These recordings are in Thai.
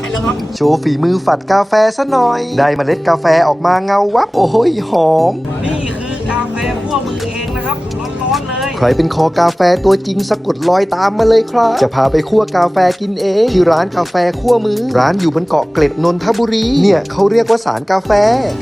ได้แล้วครับโชว์ฝีมือฝัดกาแฟซะหน่อย ได้เมล็ดกาแฟออกมาเงาวับ โอ้โหยหอม นี่คือกาแฟคั่วมือเองนะครับ ร้อนๆเลย ใครเป็นคอกาแฟตัวจริงสะกดรอยตามมาเลยครับ จะพาไปคั่วกาแฟกินเอง ที่ร้านกาแฟคั่วมือ ร้านอยู่บนเกาะเกร็ดนนทบุรี เนี่ยเขาเรียกว่าสารกาแฟ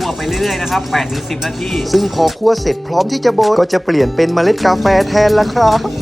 คั่วไปเรื่อยๆนะครับ8-10 นาที ซึ่งพอคั่วเสร็จพร้อมที่จะบดก็จะเปลี่ยนเป็นเมล็ดกาแฟแทนละครับ โอ้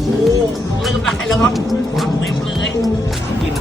เริ่มได้แล้วครับ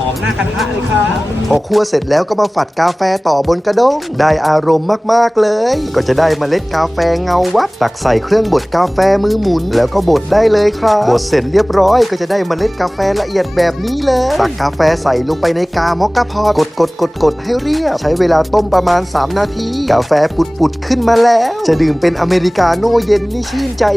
หอมหน้ากระทะเลยครับ พอคั่วเสร็จแล้วก็มาฝัดกาแฟต่อบนกระด้งได้อารมณ์มากๆเลย ก็จะได้เมล็ดกาแฟเงาวับตักใส่เครื่องบดกาแฟมือหมุน แล้วก็บดได้เลยครับบดเสร็จเรียบร้อยก็จะได้เมล็ดกาแฟละเอียดแบบนี้เลย ตักกาแฟใส่ลงไปในกามอกกะพอกดกดกดกดให้เรียบ ใช้เวลาต้มประมาณ 3 นาที กาแฟปุดปุดๆขึ้นมาแล้ว จะดื่มเป็นอเมริกาโน่เย็นนี่ชื่นใจ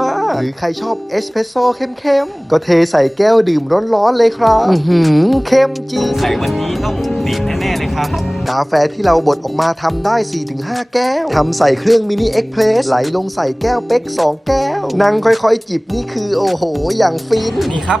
มาก หรือใครชอบเอสเพรสโซ่เข้มๆก็เทใส่แก้วดื่มร้อนๆเลยครับ อื้อหือเข้มจริงใส่วันนี้ต้องดีดแน่ ๆ เลยครับ กาแฟที่เราบดออกมาทำได้ 4-5 แก้วทำใส่เครื่องมินิเอ็กเพรสไหลลงใส่แก้วเป๊ก 2 แก้ว นั่งค่อยๆ จิบนี่คือโอ้โห อย่างฟิน นี่ครับ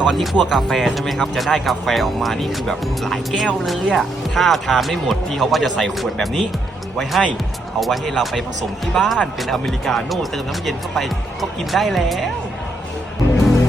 ตอนที่คั่วกาแฟใช่ไหมครับ จะได้กาแฟออกมานี่คือแบบหลายแก้วเลยอะถ้าทานไม่หมดพี่เขาก็จะใส่ขวดแบบนี้ไว้ให้ เอาไว้ให้เราไปผสมที่บ้านเป็นอเมริกาโน่เติมน้ำเย็นเข้าไปก็กินได้แล้ว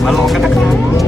มาลองกันนะครับ